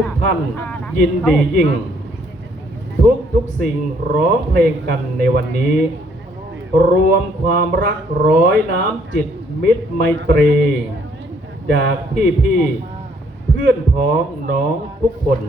ทุกท่านยินดียิ่ง ทุกทุกสิ่งร้องเพลงกันในวันนี้ รวมความรักร้อยน้ำจิตมิตรไมตรี จากพี่พี่เพื่อนพ้องน้องทุกคน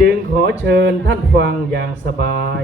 จึงขอเชิญท่านฟังอย่างสบาย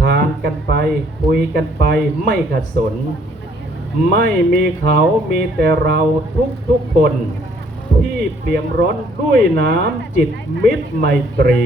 ทานกันไปคุยกันไปไม่ขัดสน ไม่มีเขามีแต่เราทุกทุกคน ที่เปี่ยมร้อนด้วยน้ำจิตมิตรไมตรี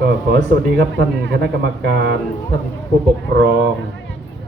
ก็ขอสวัสดีครับท่านคณะกรรมการท่านผู้ปกครอง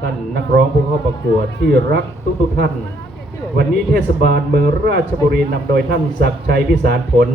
ท่านนักร้องผู้เข้าประกวดที่รักทุกทุกๆท่าน วันนี้เทศบาลเมืองราชบุรีนำโดยท่านศักดิ์ชัยพิสารผล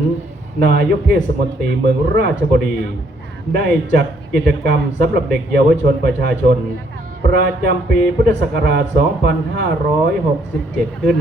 นายกเทศมนตรีเมืองราชบุรี ได้จัดกิจกรรมสำหรับเด็กเยาวชนประชาชน ประจำปีพุทธศักราช 2567 ขึ้น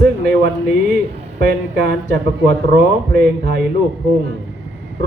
ซึ่งในวันนี้เป็นการจัดประกวดร้องเพลงไทยลูกทุ่ง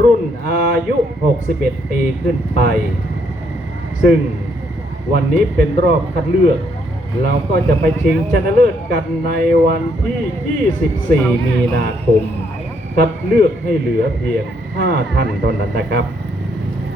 รุ่นอายุ 61 ปีขึ้นไป ซึ่งวันนี้เป็นรอบคัดเลือก เราก็จะไปชิงชนะเลิศกันในวันที่ 24 มีนาคม คัดเลือกให้เหลือเพียง 5 ท่านเท่านั้นนะครับ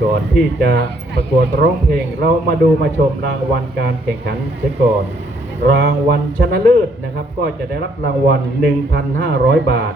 ก่อนที่จะประกวดร้องเพลงเรามาดูมาชมรางวัลการแข่งขันเสียก่อน รางวัลชนะเลิศนะครับ ก็จะได้รับรางวัล 1,500 บาท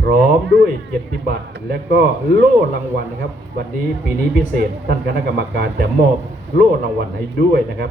พร้อมด้วยเกียรติบัตรและก็โล่รางวัลนะครับ วันนี้ปีนี้พิเศษท่านคณะกรรมการจะมอบโล่รางวัลให้ด้วยนะครับ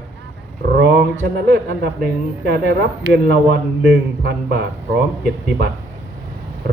รองชนะเลิศอันดับหนึ่งจะได้รับเงินรางวัล 1,000 บาท พร้อมเกียรติบัตร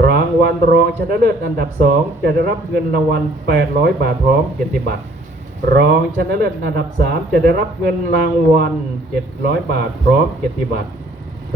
รางวัลรองชนะเลิศอันดับสองจะได้รับเงินรางวัล 800 บาทพร้อมเกียรติบัตร รองชนะเลิศอันดับสามจะได้รับเงินรางวัล 700 บาท พร้อมเกียรติบัตร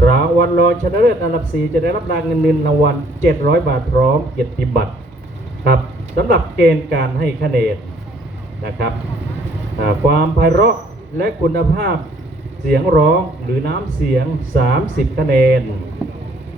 รางวัลรองชนะเลิศอันดับสี่จะได้รับรางวัลเงินรางวัล 700 บาท พร้อมเกียรติบัตรครับสำหรับเกณฑ์การให้คะแนนนะครับความไพเราะและคุณภาพเสียงร้องหรือน้ำเสียง 30 คะแนน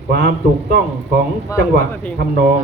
ความถูกต้องของจังหวะทำนอง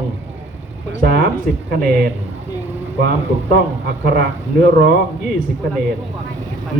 30 คะแนน ความถูกต้องอักขระเนื้อร้อง 20 คะแนน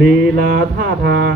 ลีลาท่าทาง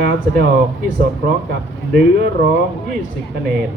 การแสดงออกที่สอดคล้องกับเนื้อร้อง 20 คะแนน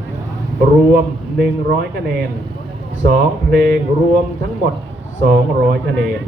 รวม 100 คะแนน 2 เพลงรวมทั้งหมด 200 คะแนน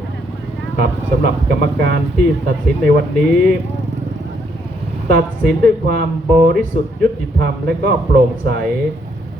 ครับสำหรับกรรมการที่ตัดสินในวันนี้ ตัดสินด้วยความบริสุทธิ์ยุติธรรมและก็โปร่งใส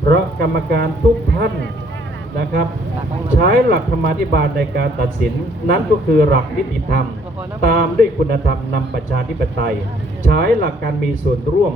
เพราะกรรมการทุกท่าน นะครับ ใช้หลักธรรมาธิบาลในการตัดสิน นั้นก็คือหลักนิติธรรม ตามด้วยคุณธรรมนำประชาธิปไตย ใช้หลักการมีส่วนร่วม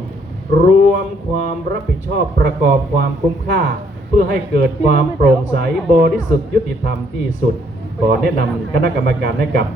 รวมความรับผิดชอบประกอบความคุ้มค่า เพื่อให้เกิดความโปร่งใสบริสุทธิ์ยุติธรรมที่สุดขอแนะนำคณะกรรมการให้กับ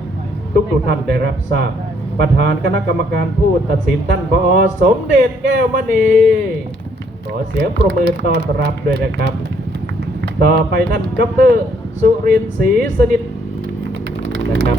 ทุกทุกท่านได้รับทราบ ประธานคณะกรรมการผู้ตัดสินท่านพอสมเด็จแก้วมณี ขอเสียงประมือต้อนรับด้วยนะครับ ต่อไปท่านดรสุรินทร์ศรีสนิทนะครับ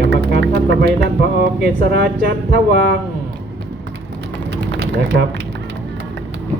กรรมการท่านต่อไปท่านพอเกษราจันทวังนะครับ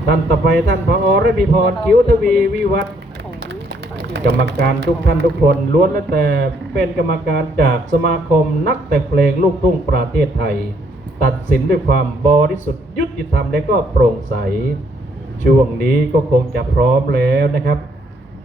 ท่านต่อไปท่านพอระมีพรคิ้วทวีวิวัฒกรรมการทุกท่านทุกคนล้วนแล้วแต่เป็นกรรมการจากสมาคมนักแต่งเพลงลูกทุ่งประเทศไทย ตัดสินด้วยความบริสุทธิ์ยุติธรรมและก็โปร่งใส ช่วงนี้ก็คงจะพร้อมแล้วนะครับ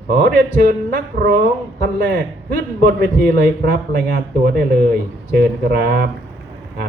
ขอเรียนเชิญนักร้องท่านแรกขึ้นบนเวทีเลยครับ รายงานตัวได้เลย เชิญครับ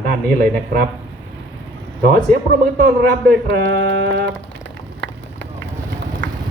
ด้านนี้เลยนะครับ ขอเสียงประมือต้อนรับด้วยครับ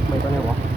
ไม่ต้องไหนวะ